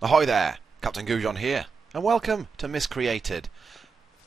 Ahoy there! Captain Goujon here, and welcome to Miscreated.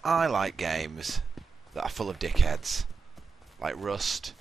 I like games that are full of dickheads, like Rust.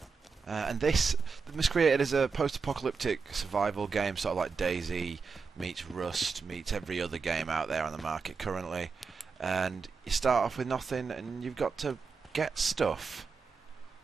Uh, and this, Miscreated is a post-apocalyptic survival game, sort of like DayZ meets Rust meets every other game out there on the market currently. And you start off with nothing, and you've got to get stuff.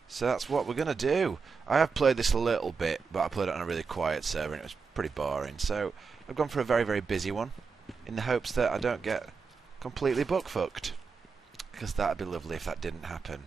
So that's what we're going to do. I have played this a little bit, but I played it on a really quiet server, and it was pretty boring. So I've gone for a very, very busy one in the hopes that I don't get completely book-fucked. Because that'd be lovely if that didn't happen.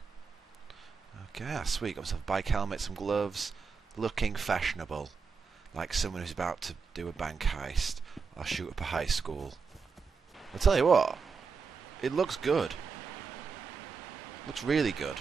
Okay, sweet. Got myself a bike helmet, some gloves. Looking fashionable. Like someone who's about to do a bank heist. Or shoot up a high school. I'll tell you what. It looks good. Looks really good.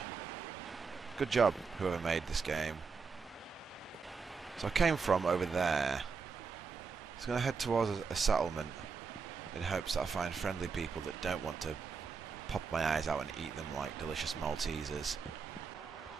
Good job, whoever made this game. So I came from over there. I'm going to head towards a, a settlement in hopes that I find friendly people that don't want to pop my eyes out and eat them like delicious Maltesers.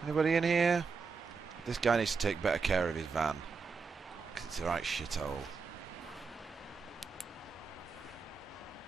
Anybody in here? This guy needs to take better care of his van. Cause it's the right shithole.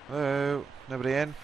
Hello? Nobody in?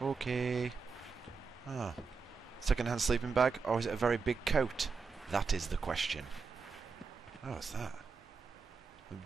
Okay. Ah. Second-hand sleeping bag, or is it a very big coat? That is the question. Oh, what's that?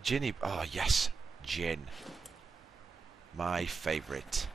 Ginny. Oh, yes. Gin. My favourite.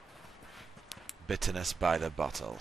Bitterness by the bottle.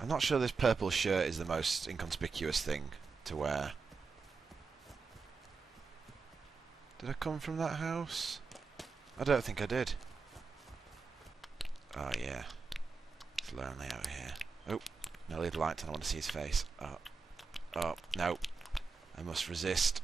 I'm not sure this purple shirt is the most inconspicuous thing to wear. Did I come from that house? I don't think I did. Oh, yeah. It's lonely out here. Oh, no, leave the light on. I want to see his face. Oh, oh, no. I must resist.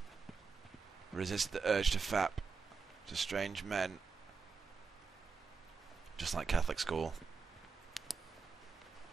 Resist the urge to fap to strange men. Just like Catholic school.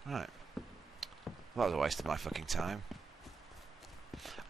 Right. Well, that was a waste of my fucking time.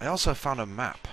I also found a map.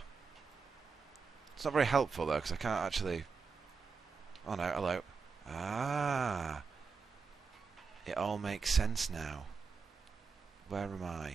It's not very helpful though, because I can't actually... Oh no, hello. Ah. It all makes sense now. Where am I?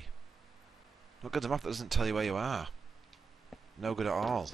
Not good a map that doesn't tell you where you are. No good at all.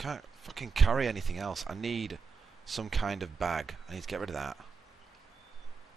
Can't fucking carry anything else. I need some kind of bag. I need to get rid of that.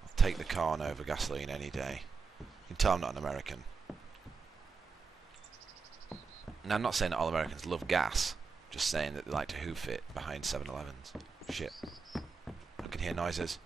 I'll take the corn over gasoline any day. You can tell I'm not an American. Now, I'm not saying that all Americans love gas. Just saying that they like to hoof it behind 7-Elevens. Shit. I can hear noises.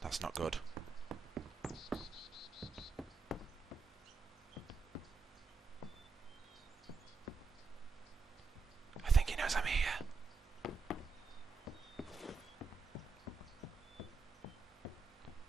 That's not good. I think he knows I'm here.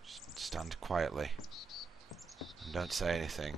Just stand quietly. And don't say anything.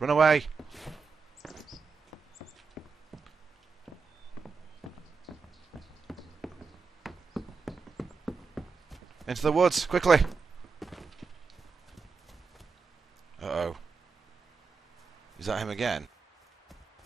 Run away! Into the woods, quickly! Uh-oh. Is that him again?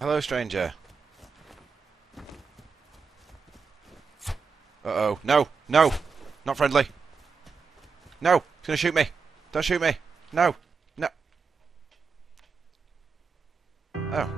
Hello, stranger. Uh-oh. No! No! Not friendly! No! He's gonna shoot me! Don't shoot me! No! No! Oh.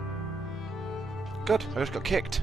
Good. I just got kicked.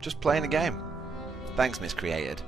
Just playing a game. Thanks, Miscreated.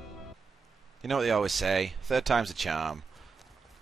You know what they always say? Third time's a charm.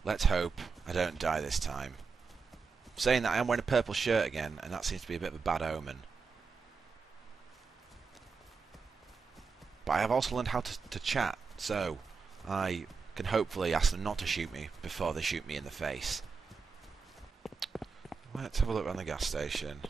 Let's hope I don't die this time. Saying that I am wearing a purple shirt again, and that seems to be a bit of a bad omen. But I have also learned how to, to chat, so I can hopefully ask them not to shoot me before they shoot me in the face. Let's have a look around the gas station.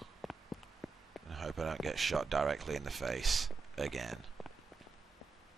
And hope I don't get shot directly in the face again.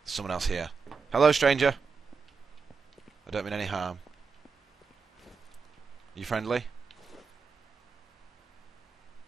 Someone else here. Hello, stranger. I don't mean any harm. You friendly?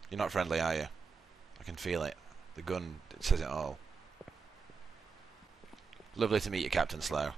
You're not friendly, are you? I can feel it. The gun it says it all. Lovely to meet you, Captain Slow.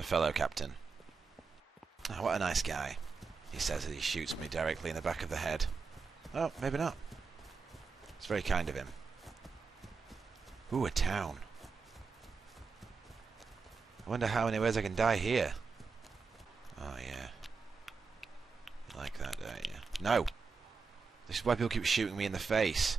A fellow captain. Oh, what a nice guy. He says as he shoots me directly in the back of the head. Oh, maybe not. It's very kind of him. Ooh, a town. I wonder how many ways I can die here. Oh, yeah. You like that, don't you? No! This is why people keep shooting me in the face.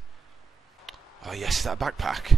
Oh yes, that backpack?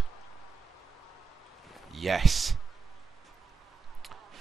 Yes.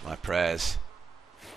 My prayers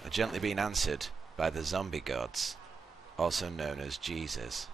are gently being answered by the zombie gods, also known as Jesus.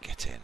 Get in.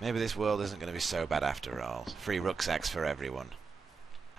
Maybe this world isn't going to be so bad after all. Free rucksacks for everyone.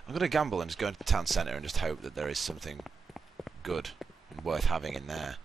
I'm going to gamble and just go into the town centre and just hope that there is something good and worth having in there.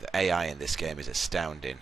The AI in this game is astounding.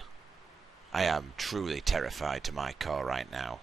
I am truly terrified to my core right now.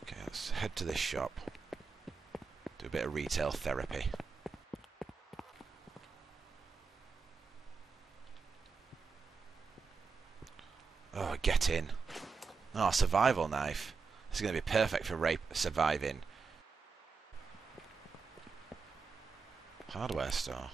Okay, let's head to this shop. Do a bit of retail therapy. Oh, get in. Oh, survival knife. This is going to be perfect for rape surviving. Hardware store.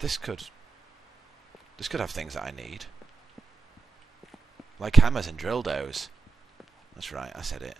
This could... This could have things that I need. Like hammers and dildos. That's right, I said it.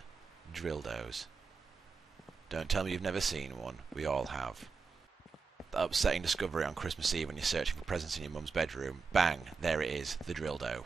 Dildos. Don't tell me you've never seen one. We all have. The upsetting discovery on Christmas Eve when you're searching for presents in your mum's bedroom. Bang, there it is, the dildo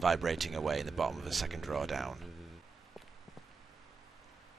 vibrating away in the bottom of the second drawer down.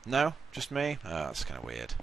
No? Just me? Oh, that's kind of weird.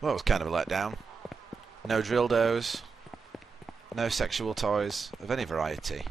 Well, it was kind of a letdown. No dildos. No sexual toys of any variety.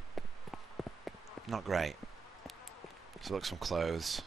Not great. So look some clothes.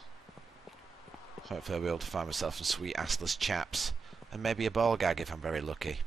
Hopefully I'll be able to find myself some sweet assless chaps. And maybe a ball gag if I'm very lucky.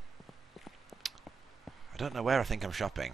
I don't know where I think I'm shopping.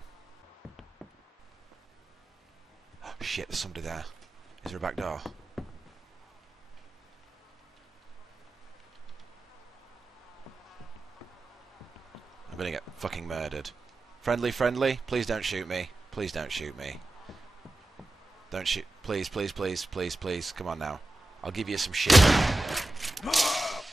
Oh shit, there's somebody there. Is there a back door? I'm gonna get fucking murdered. Friendly, friendly, please don't shoot me. Please don't shoot me. Don't shoot. Please, please, please, please, please. Come on now. I'll give you some shit.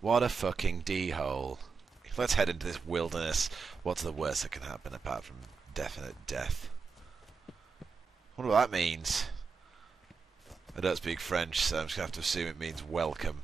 what a fucking D-hole. Let's head into this wilderness. What's the worst that can happen apart from definite death? what that means. I don't speak French, so I'm just going to have to assume it means welcome.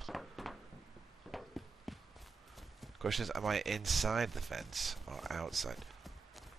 Question is, am I inside the fence or outside?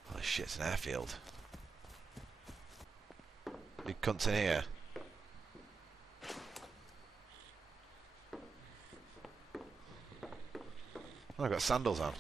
Holy shit, it's an airfield. Big cunts in here. Oh, I've got sandals on.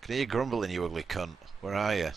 Can hear you grumbling, you ugly cunt. Where are you?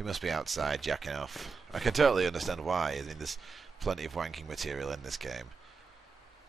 He must be outside jacking off. I can totally understand why. I mean, there's plenty of wanking material in this game.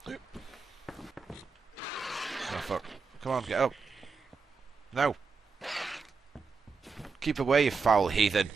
Oh fuck. Come on, get up. No. Keep away, you foul heathen.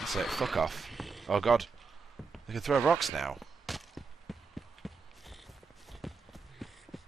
That's it, fuck off. Oh god. They can throw rocks now.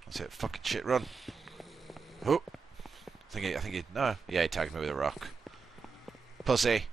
That's it. Fucking shit, run. Oh. I think he, I think he, no. Yeah, he tagged me with a rock. Pussy.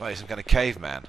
Like some kind of caveman.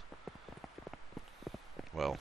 Well.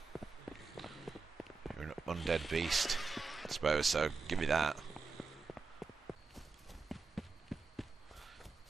You're an undead beast. I suppose, so give me that.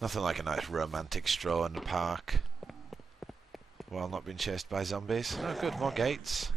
Nothing like a nice romantic stroll in the park. While not being chased by zombies. Oh good, more gates.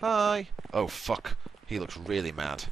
Hi. Oh, fuck. He looks really mad.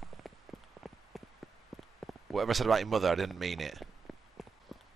Whatever I said about your mother, I didn't mean it.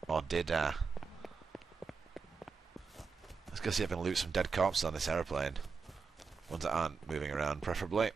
Or did I? Let's go see if I can loot some dead corpses on this aeroplane. Ones that aren't moving around, preferably.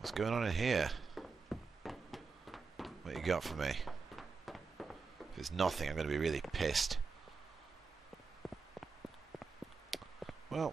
What's going on in here? What you got for me? If it's nothing, I'm going to be really pissed. Well,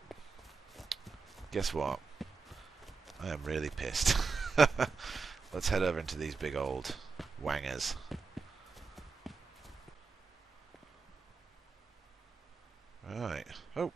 Guess what? I am really pissed. Let's head over into these big old wangers. Right. Oh.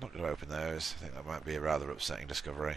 Not going to open those. I think that might be a rather upsetting discovery.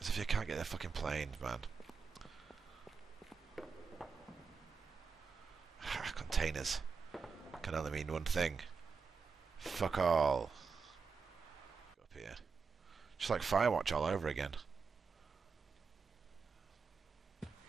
As if you can't get their fucking planes, man. Ah, containers can only mean one thing. Fuck all. Up here. Just like Firewatch all over again.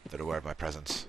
They're aware of my presence.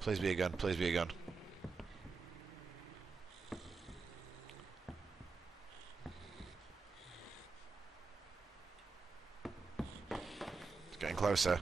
Please be a gun, please be a gun. It's getting closer.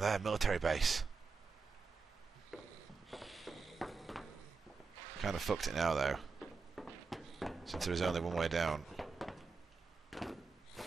Down there, military base. Kind of fucked it now, though. Since there is only one way down.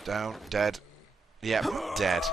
Down, dead. Yep, dead.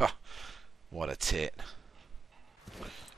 what a tit.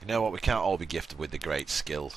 You know what, we can't all be gifted with the great skill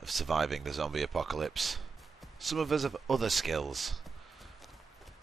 of surviving the zombie apocalypse. Some of us have other skills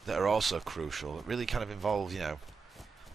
that are also crucial, that really kind of involve, you know,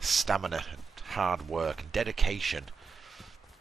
stamina and hard work and dedication.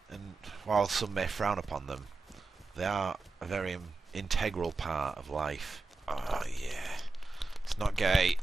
And while some may frown upon them, they are a very integral part of life. Oh yeah. It's not gay.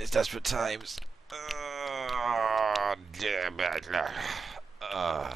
It's desperate times. Oh, damn it. Uh.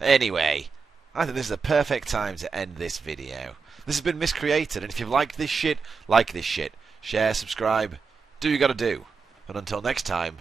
Anyway, I think this is the perfect time to end this video. This has been Miscreated, and if you've liked this shit, like this shit. Share, subscribe, do you gotta do. And until next time,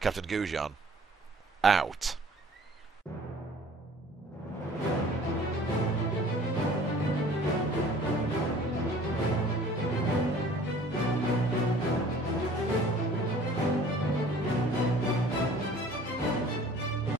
Captain Goujon, out.